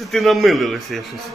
Це ти намилилася я щось.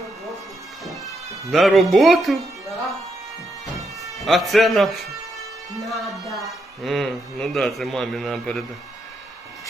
На роботу? Да. А це наше. Надо. А, ну да, це мамі нам передати.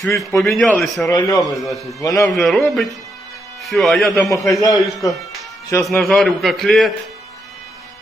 Чуєш, помінялися ролями, значить. Вона вже робить. Все, а я домохозяюшка. Зараз нажарю котлет.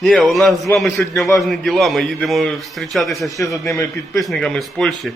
Ні, у нас з вами сьогодні важні діла. Ми їдемо зустрічатися ще з одними підписниками з Польщі.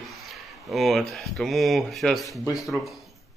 От, тому зараз швидко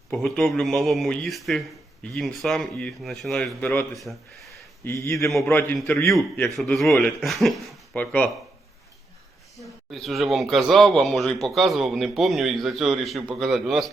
поготовлю малому їсти, їм сам і починаю збиратися. І їдемо брати інтерв'ю, якщо дозволять. Пока. Ось уже вам казав, а може і показував, не пам'ятаю, і за цього вирішив показати. У нас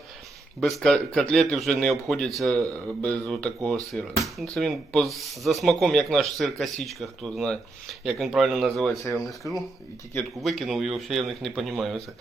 без котлети вже не обходяться без такого сира. Ну, це він по, за смаком, як наш сир косічка, хто знає. Як він правильно називається, я вам не скажу. Етикетку викинув і взагалі я в них не розумію. Оце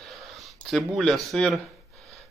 цибуля, сир,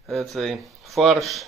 е, цей фарш.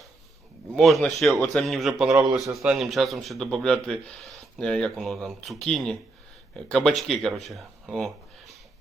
Можна ще, оце мені вже понравилося останнім часом ще додати, е, як воно там, цукіні, е, кабачки, коротше. О.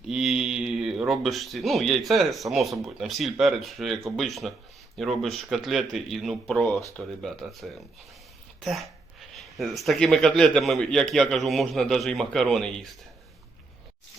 І робиш ці, ну, яйце, само собою, там сіль, перець, що як обично. І робиш котлети, і ну просто, ребята, це. Та. З такими котлетами, як я кажу, можна навіть і макарони їсти.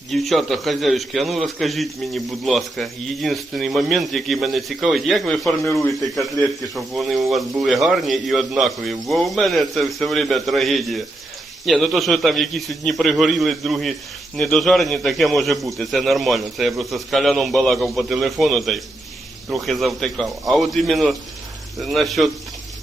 Дівчата, хазяюшки, а ну розкажіть мені, будь ласка, єдиний момент, який мене цікавить, як ви формируєте котлетки, щоб вони у вас були гарні і однакові? Бо у мене це все время трагедія. Ні, ну то, що там якісь одні пригоріли, другі недожарені, таке може бути, це нормально. Це я просто з каляном балакав по телефону та й трохи завтикав. А от іменно насчет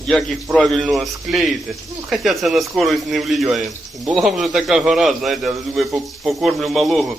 як їх правильно склеїти, ну, хоча це на скорость не впливає. Була вже така гора, знаєте, але думаю, по- покормлю малого.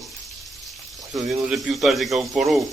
Що він вже півтазіка впоров.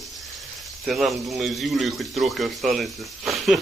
Це нам, думаю, з Юлею хоч трохи останеться.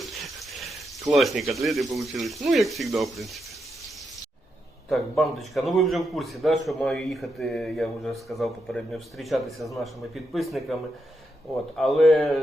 Класні котлети вийшли. Ну, як завжди, в принципі. Так, бандочка, ну ви вже в курсі, да, що маю їхати, я вже сказав попередньо, зустрічатися з нашими підписниками. От, але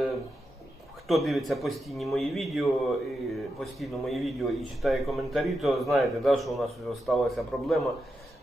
хто дивиться постійні мої відео, і постійно мої відео і читає коментарі, то знаєте, да, що у нас сталася проблема,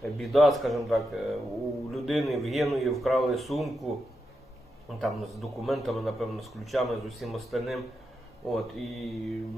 біда, скажімо так, е, у людини в Генуї вкрали сумку, там з документами, напевно, з ключами, з усім остальним. От, і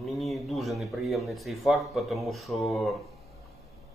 мені дуже неприємний цей факт, тому що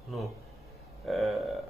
ну, е,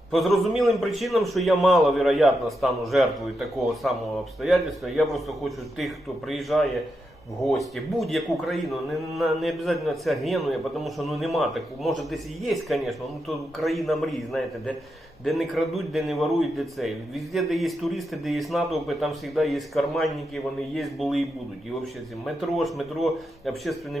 по зрозумілим причинам, що я мало вероятно стану жертвою такого самого обстоятельства. Я просто хочу тих, хто приїжджає в гості, будь-яку країну, не, не обов'язково це Генуя, тому що ну нема такого. Може десь і є, звісно, ну то країна мрій, знаєте, де, де не крадуть, де не ворують, де це. Везде, де є туристи, де є натовпи, там завжди є карманники, вони є, були і будуть. І взагалі ці метро метро, общественні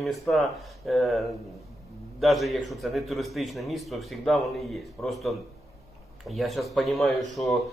міста. Е, навіть якщо це не туристичне місто, завжди вони є. Просто я зараз розумію, що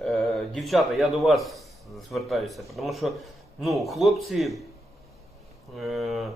е, дівчата, я до вас звертаюся, тому що ну, хлопці, е,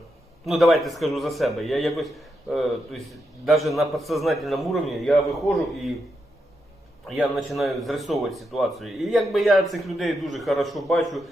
ну давайте скажу за себе, я якось, е, то есть, навіть на підсознательному рівні я виходжу і я починаю зрисовувати ситуацію. І якби я цих людей дуже хорошо бачу,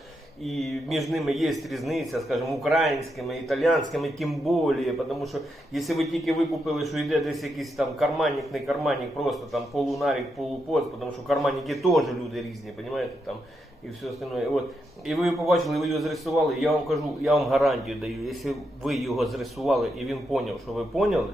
і між ними є різниця, скажімо, українськими, італійськими, тим більше, тому що якщо ви тільки викупили, що йде десь якийсь там карманник, не карманник, просто там полунарик, полупоц, тому що карманники теж люди різні, розумієте, там і все остальне. От. І ви побачили, ви його зрисували, я вам кажу, я вам гарантію даю, якщо ви його зрисували і він зрозумів, що ви поняли,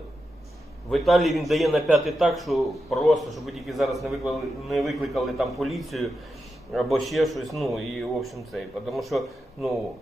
в Італії він дає на п'ятий так, що просто, щоб ви тільки зараз не викликали, не викликали там поліцію або ще щось, ну і в общем цей. Тому що, ну,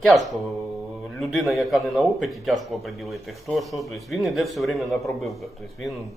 тяжко, людина, яка не на опиті, тяжко оприділити, хто що. Тобто він йде все время на пробивках. Тобто він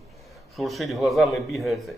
шуршить глазами, бігає цей.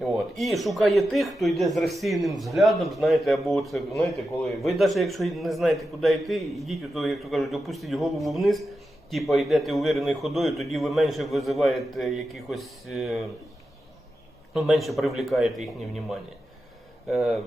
От. І шукає тих, хто йде з розсіяним взглядом, знаєте, або це, знаєте, коли ви навіть якщо не знаєте, куди йти, йдіть, ото, як то кажуть, опустіть голову вниз, типа йдете увереною ходою, тоді ви менше визиваєте якихось, е, ну, менше привлікаєте їхнє внимання. Е,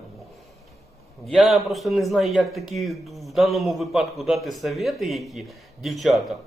я просто не знаю, як такі в даному випадку дати совєти, які дівчатам.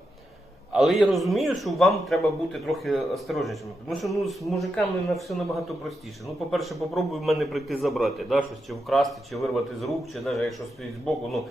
Але я розумію, що вам треба бути трохи осторожнішими. Тому що ну, з мужиками на все набагато простіше. Ну, по-перше, попробуй в мене прийти забрати, да, щось чи вкрасти, чи вирвати з рук, чи навіть якщо стоїть збоку. Ну,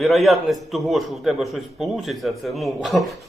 Вірогятність того, що в тебе щось вийде, це ну,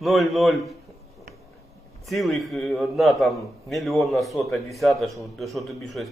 0,000 цілих е, одна там мільйонна, сота, десята, що, що тобі щось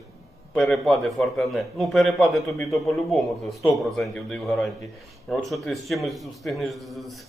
перепаде фартане. Ну, перепаде тобі то по-любому, це 100% даю гарантії. А от що ти з чимось встигнеш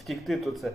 втікти, то це.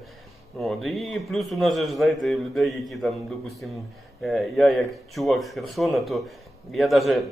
От. І плюс у нас же знаєте, людей, які там, допустимо, е, я як чувак з Херсона, то я навіть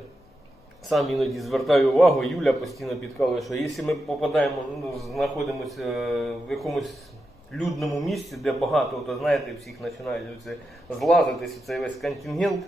сам іноді звертаю увагу, Юля постійно підказує, що якщо ми попадаємо, ну, знаходимося е, в якомусь людному місці, де багато, то знаєте, всіх починають це злазитися, цей весь контингент,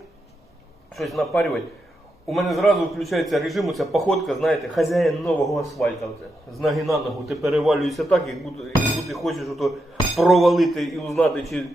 щось напарювати. У мене зразу включається режим, оця походка, знаєте, хазяїн нового асфальта. Оце. З ноги на ногу ти перевалюєшся так, як як будто хочеш ото провалити і узнати, чи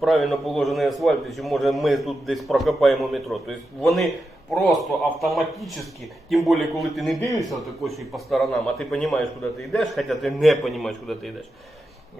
правильно положений асфальт, чи може ми тут десь прокопаємо метро. Тобто вони просто автоматично, тим більше, коли ти не дивишся й по сторонам, а ти розумієш, куди ти йдеш, хоча ти не розумієш, куди ти йдеш.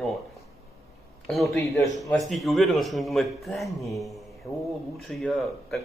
От. Ну, ти йдеш настільки уверенно, що він думає, та ні, о, лучше я так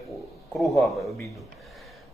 кругами обійду.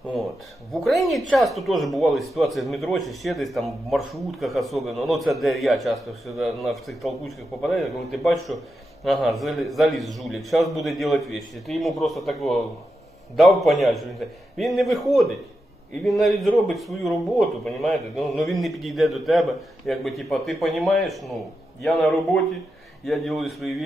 От. В Україні часто теж бували ситуації в метро чи ще десь там в маршрутках особливо. Ну це де я часто сюди на в цих толкучках попадаю, коли ти бачиш, що ага, заліз жулік, зараз буде робити вещи. Ти йому просто такого дав понять, що він, він не виходить. І він навіть зробить свою роботу, понімаєте? Ну, ну він не підійде до тебе. Якби типа, ти розумієш, ну, я на роботі, я роблю свої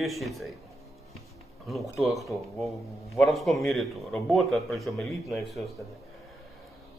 вещи і цей. Ну, хто хто? В, в воровському мірі то робота, причому елітна і все остальне.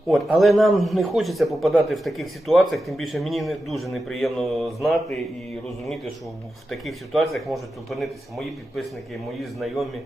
От, але нам не хочеться попадати в таких ситуаціях, тим більше мені не дуже неприємно знати і розуміти, що в таких ситуаціях можуть опинитися мої підписники, мої знайомі.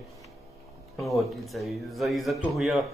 От, і це, і за, і за того я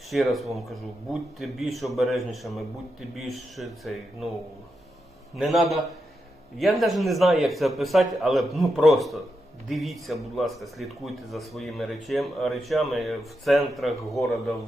ще раз вам кажу, будьте більш обережнішими, будьте більш цей, ну, не треба. Я навіть не знаю, як це описати, але ну просто дивіться, будь ласка, слідкуйте за своїми речами в центрах города, в,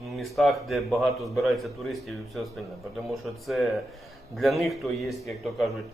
в містах, де багато збирається туристів і все остальне. Тому що це для них то є, як то кажуть,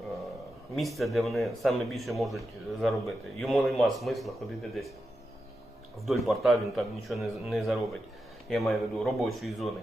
е, місце, де вони саме більше можуть заробити. Йому нема смисла ходити десь вдоль порта, він там нічого не, не заробить. Я маю в виду робочої зони.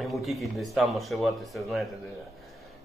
Йому тільки десь там ошиватися, знаєте, де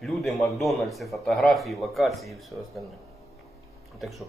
люди, Макдональдси, фотографії, локації і все остальне. Так що,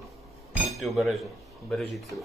будьте обережні, бережіть себе.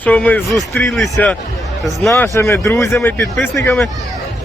Що ми зустрілися з нашими друзями, підписниками.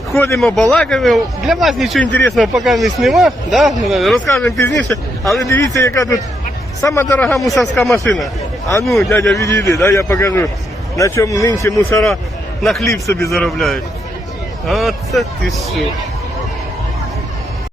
Ходимо, балакаємо. Для вас нічого інтересного поки не сніма, да? розкажемо пізніше. Але дивіться, яка тут сама дорога мусорська машина. А ну, дядя, відійди, да, я покажу, на чому нинче мусора на хліб собі заробляють. Оце ти що.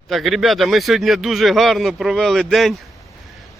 Так, ребята, ми сьогодні дуже гарно провели день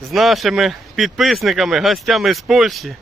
з нашими підписниками, гостями з Польщі,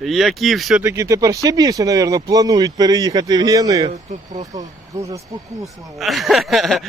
які все-таки тепер ще більше, мабуть, планують переїхати в Геную. Тут просто дуже спокусливо.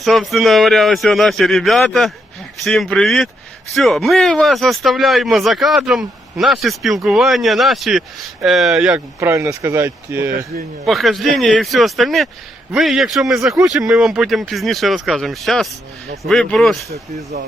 Собственно говоря, ось наші ребята. Всім привіт. Все, ми вас оставляємо за кадром. Наші спілкування, наші, е, як правильно сказати, е, Похождення. похождення і все остальне. Ви, якщо ми захочемо, ми вам потім пізніше розкажемо. Зараз ви просто.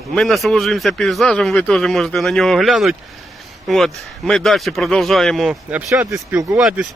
Ми насолоджуємося пейзажем, ви теж можете на нього глянути. От, ми далі продовжуємо общатись, спілкуватись.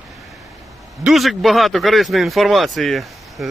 Дуже багато корисної інформації. Е,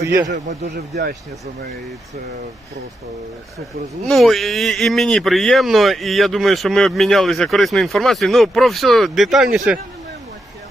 Ми я... дуже, ми дуже вдячні за неї. І це просто супер звук. Ну і, і мені приємно, і я думаю, що ми обмінялися корисною інформацією. Ну, про все детальніше.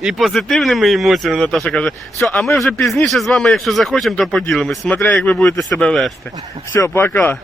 І позитивними емоціями, Наташа каже. Все, а ми вже пізніше з вами, якщо захочемо, то поділимось, смотря як ви будете себе вести. Все, пока.